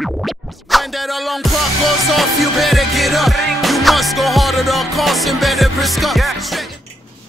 When that alarm clock goes off, you better get up. You must go harder than Carson, better brisk up.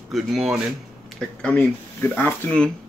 Good morning. I mean, good afternoon.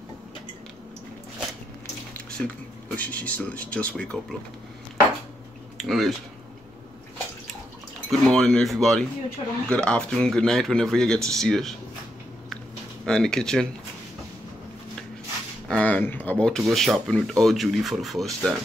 Simply, oh, she, she still she just wake up, look. Anyways, good morning, everybody. Good afternoon, good night, whenever you get to see this. I'm in the kitchen, and I'm about to go shopping with old Juddie for the first time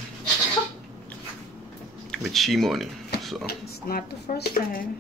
with she money. So It's not the first time,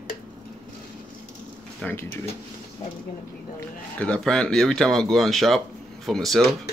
thank you, Juddie. but we're gonna be the last. Because apparently every time I go and shop for myself,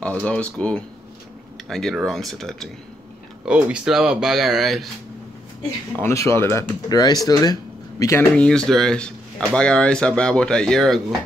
I was always go and get the wrong set of thing. Oh, we still have a bag of rice. I want to show all of that. The, rice still there? We can't even use the rice. A bag of rice I bought about a year ago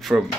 from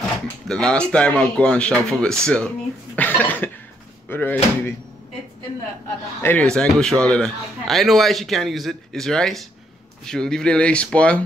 the last time I go and shop for myself. What rice, Juddie? It's in the uh, other. Anyways, I ain't gonna show all of that. I know why she can't use it. It's rice. She'll leave the lady spoiled.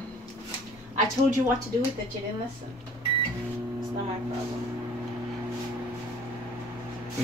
I told you what to do with it. You didn't listen. It's not my problem.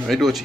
I do it.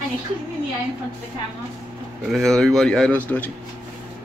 And you couldn't be me in front of the camera. What the hell, everybody eye does dirty.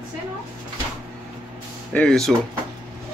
Say no. Anyway, so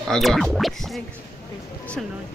I got Six. It's annoying.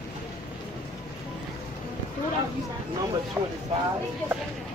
number 25.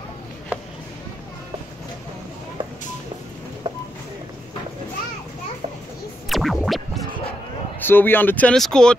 So we on the tennis court.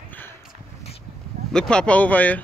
Look Papa over here.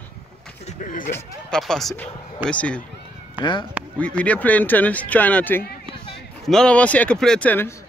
Papa, see- where is he? Yeah, we, we there playing tennis, China thing. None of us here can play tennis.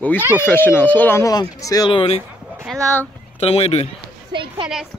But we's professionals. Hold on, hold on. Say hello, Ronnie. Hello. Tell them what you're doing. Play tennis.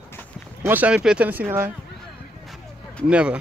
How much time you play tennis in your life? Never.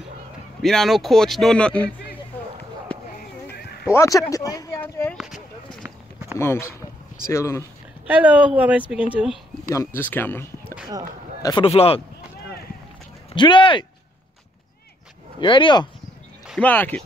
You not no coach, no nothing. Watch it. Moms, say hello now. Hello, who am I speaking to? Yeah, Just camera. Oh. Hey, for the vlog. Juddie! You ready? Yo? Give my racket.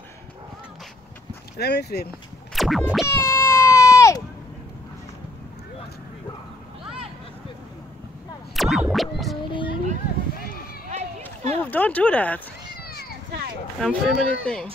Let me film. Yay! Move, don't do that. I'm filming the thing.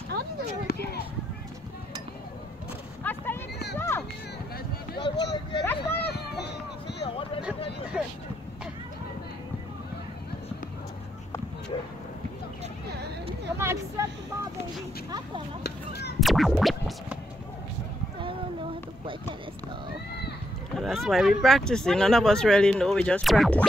That's why we practicing. None of us really know. We just practicing.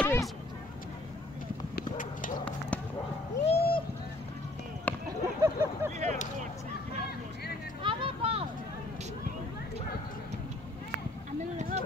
Have a ball. I'm in love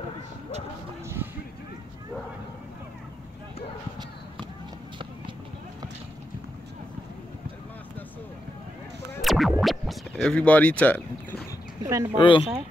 Everybody tired. You find the ball Bro. outside?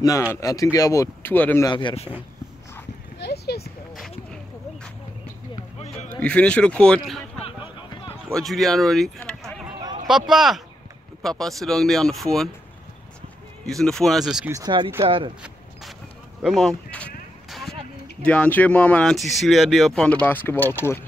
Nah, I think there are about two of them now here. Fam. Let's just go. We finished with the court. What Julian already? Papa! Papa sit down there on the phone. Using the phone as an excuse. Tidy, tidy. Where mom? Deondre, mom, and Auntie Celia there up on the basketball court.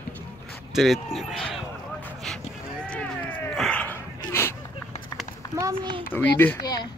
Tell it. Mommy. Are we there? Yeah.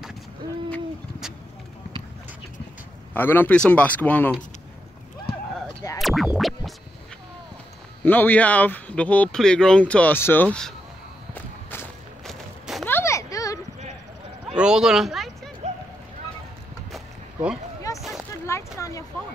Mm, I'm gonna play some basketball now. oh, daddy. Now we have the whole playground to ourselves. Move it, dude. We're all gonna. What? You have such good lighting on your phone.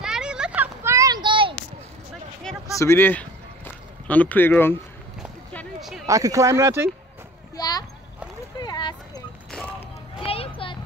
Daddy, look how far I'm going. Look, So we there on the playground. I could climb that thing? Yeah. Look for your ice cream. Yeah, you could.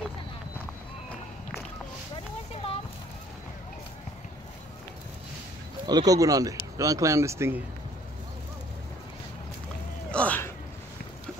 He's an Ready with your mom? Oh, look how good on there. Gonna climb this thing here. Ah.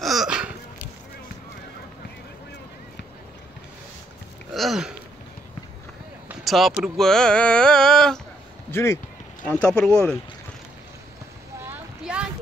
Ah. Ah. Top of the world. Juddie, on top of the world. then. Wow. Up.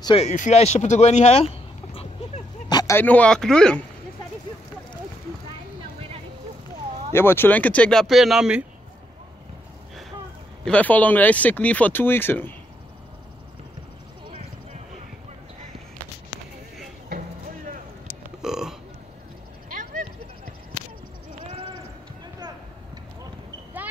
So if you guys should to go any higher? I, I know what I could do. You said you put those design now, where that if you fall. Yeah, but children can take that pain on me. If I fall on that sick leave for two weeks, you know.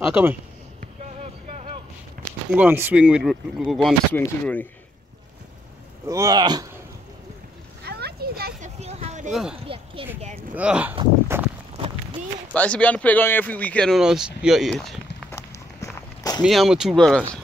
Ah, come. I'm going to swing with, go go on the swing to Ronnie. Ah, I want you guys to feel how it is to be a kid again. But I used to be on the playground every weekend when I was your age. Me and my two brothers.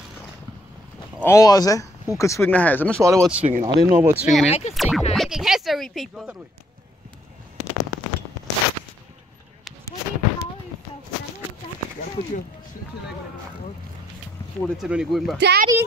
Oh, was it? Who could swing the highest? I'm sure all about swinging. I didn't know about swinging I it. could sing high. Making history, people. Go that way. Gotta put your, switch your leg like that. Hold it till when you're going back. Daddy,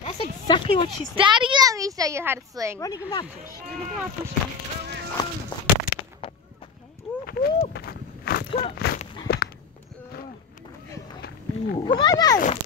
That's exactly what she said. Daddy, let me show you how to swing. Ronnie, come on, push. Ronnie, come on, push. Come on, Daddy.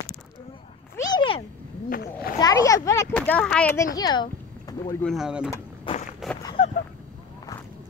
Feed him. Daddy, I bet I could go higher than you. Nobody going higher than me.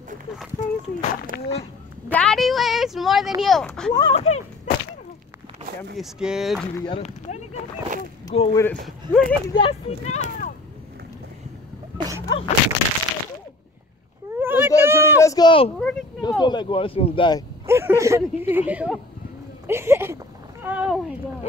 this is crazy. Daddy weighs more than you. Whoa, okay. Can't be scared. You gotta go with it. Ronnie, that's enough. Let's dance, Rudy. Let's go. Ronnie, Just don't let go. I'll still die. Oh my god.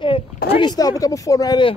Hey, Juddie, stop. Look at my phone right here.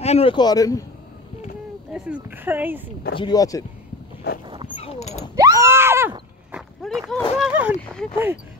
And recording. This is crazy. Juddie, watch it. Ah! Ronnie, calm down.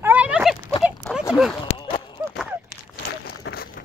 All right, okay, go. Daddy,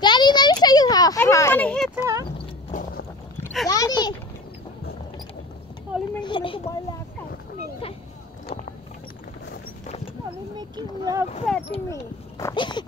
let me show you how I didn't want to hit her. Daddy. Holly make me make my laugh at me. Holly making laugh at me.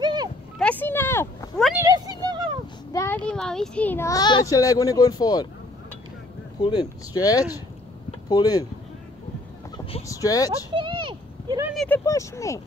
Yeah, That's enough. Ronnie, that's enough. Daddy, mommy's seen Stretch your leg when you're going forward. Pull in. Stretch. Pull in. Stretch. Okay. You don't need to push me.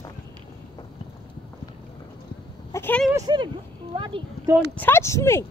I can't even see the Ronnie. Don't touch me.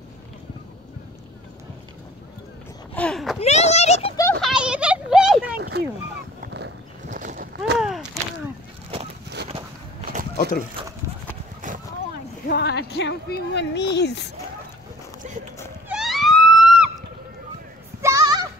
Nobody could go higher than me. Thank you. God. Out of the way. Oh my God, I can't feel my knees. Stop.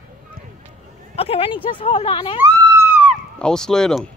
Okay, Ronnie, just hold on, eh? I will slow you down.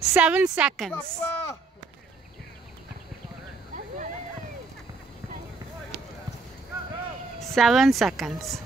Seven seconds. Seven seconds.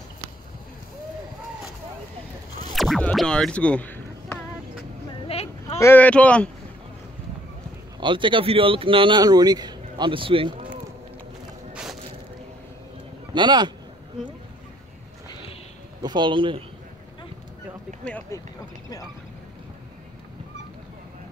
No, ready to go. Wait, wait, hold on. I'll take a video of Nana and Ronique on the swing. Nana! Go fall along there. Pick me up, baby. Pick me up.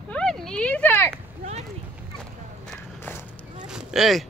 My knees hurt. Hey!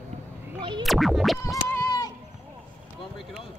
What you? Go and break it on.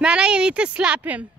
Nana, you need to slap him.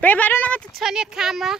Babe, I don't know how to turn your camera.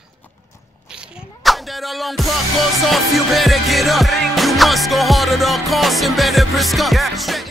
When that alarm clock goes off, you better get up. Must go harder, the cost and better brisk up.